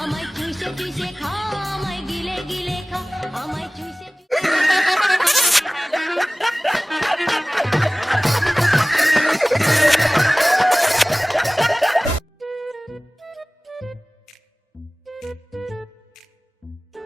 আমায় চুষে চুষে খা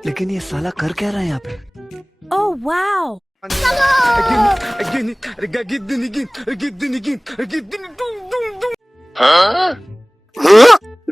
लेकिन ये साला कर क्या रहा है यहाँ पे? ओ वाओ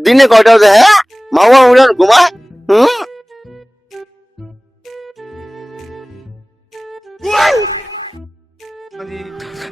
दिने कटा दे है? मावा उड़न घुमा।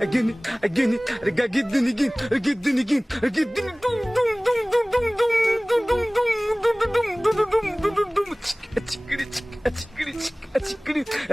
अगेन अगेन रे गगिद निगिन रे गिद निगिन रे गिद निगिन टू टू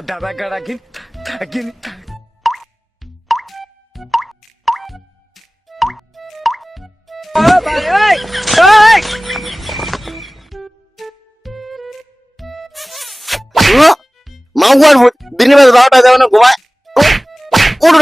दादा कड़ा किन किन ಮಾವು ದಿನಮೇಲೆ ರಾಟ ದೇವನ ಗುವಾ ಕೂಡು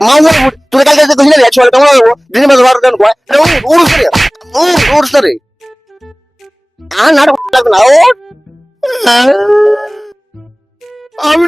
ಮಾವು ತುಳಿ ಕಾಲ ಕೈತೆ ಕಹಿನ ಯಾಚು ಹೇಳ್ತಾ ಮಾವು ದಿನಮೇಲೆ ರಾಟ ದೇವನ ಗುವಾ ಊರು ಸರಿ ಊರು ಊರು ಸರಿ ಆ ನಾಡ ನಾವು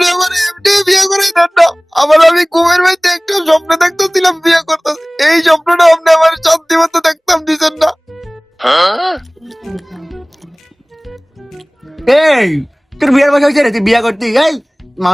না আমার এমনি বিয়ে করে না। আমার আমি ঘুমের মধ্যে একটা স্বপ্ন দেখতেছিলাম বিয়ে করতেছি এই স্বপ্নটা আপনি আমার শান্তি মতো দেখতাম দিছেন না। এই তোর বিয়ার বয়স হয়েছে রে তুই বিয়া করতি। এই মা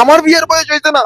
আমার বিয়ের বয়স হয়েছে না।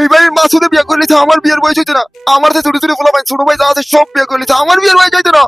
এই ভাই মাসুদে বিয়ে করলিছে আমার বিয়ের বয়স হয়েছে না। আমার যে ছোট ছোট ফোলা ভাই ছোট ভাই যা আছে সব বিয়ে করলিছে আমার বিয়ের বয়স হয়েছে না।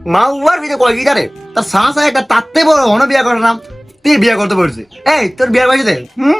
মা উয়ার বিয়ে করে কি জানে তার সাহস আছে একটা তাতে বড় হনো বিয়া করে নাম তুই বিয়া করতে পারছিস এই তোর বিয়ার বয়স দে হুম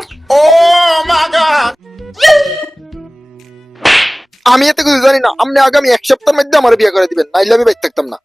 আমি এত কিছু জানি না আপনি আগামী এক সপ্তাহের মধ্যে আমার বিয়ে করে দিবেন নাইলে আমি বাইক থাকতাম না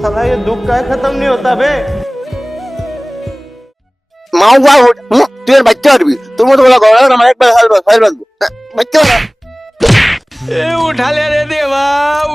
साला ये दुख का खत्म नहीं होता बे মা উয়া হোট হুম, তুই আর বাচ্চা পারবি তোর মতো বলা গড়া আমার একবার হাল বাস হাল বাসবো বাচ্চা পারা উঠা লে রে দেবা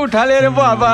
উঠা লে রে বাবা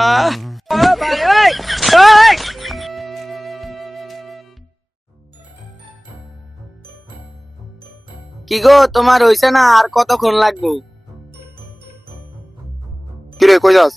কি গো তোমার হইছে না আর কতক্ষণ লাগবো? কিরে কই যাস?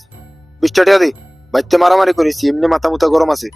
বিশটা দি। বাচ্চা মারামারি করিস এমনি মাথা মুথা গরম আছে।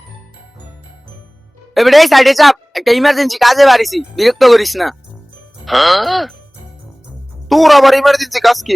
এবারে এই সাইডে চাপ একটা ইমার্জেন্সি কাজে বাড়িছি বিরক্ত করিস না। তোর আবার ইমার্জেন্সি কাজ কি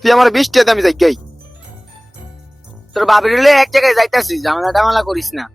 তুই আমার বিশ টিয়া দে, আমি যাই গাই তোর বাবির হলে এক জায়গায় যাইতাছি ঝামেলা টামেলা করিস না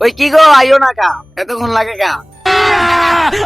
ওই কি গো আইও না কা এতক্ষণ লাগে কা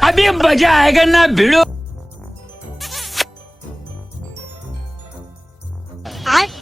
अभी मजा आएगा ना भिड़ो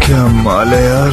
क्या माल है यार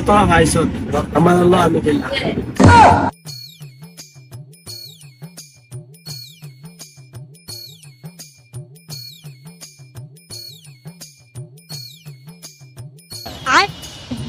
तो भाई सुन हमारा अल्लाह अलहमदुलिल्लाह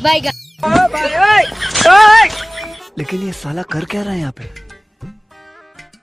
Bye लेकिन ये साला कर क्या रहा है यहाँ पे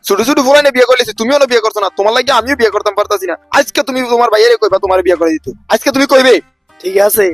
ছোট ছোট ফুলানে বিয়ে করলেছে তুমিও না বিয়ে করছ না তোমার লাগে আমিও বিয়ে করতাম পারতাছি না। আজকে তুমি তোমার ভাইয়েরে কইবা তোমার বিয়ে করে দিত। আজকে তুমি কইবে? ঠিক আছে।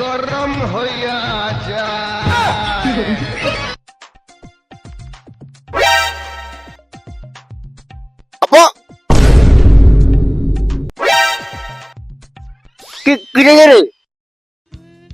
গরম হইয়া যা।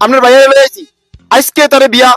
আপনার লয়ে আইছি। আজকে তারে বিয়া।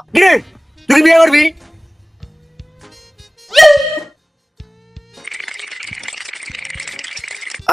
তুই কি বিয়ে করবি?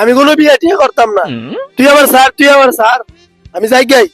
আমি কোনো বিয়ে ঠিক করতাম না। তুই আমার স্যার তুই আমার স্যার। আমি যাই গাই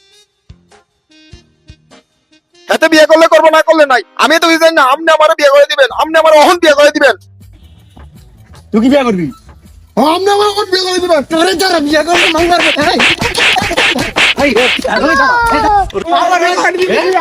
এতে বিয়ে করলে করব না করলে নাই। আমি তো জানি না আপনি আমার বিয়ে করে দিবেন আপনি আমার অহন বিয়ে করে দিবেন। তুই কি বিয়ে করবি? আপনি আমার অহন বিয়ে করে দিবেন। তোরে যারা বিয়ে করবি মাঙ্গার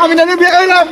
আমি বিয়ে করলাম।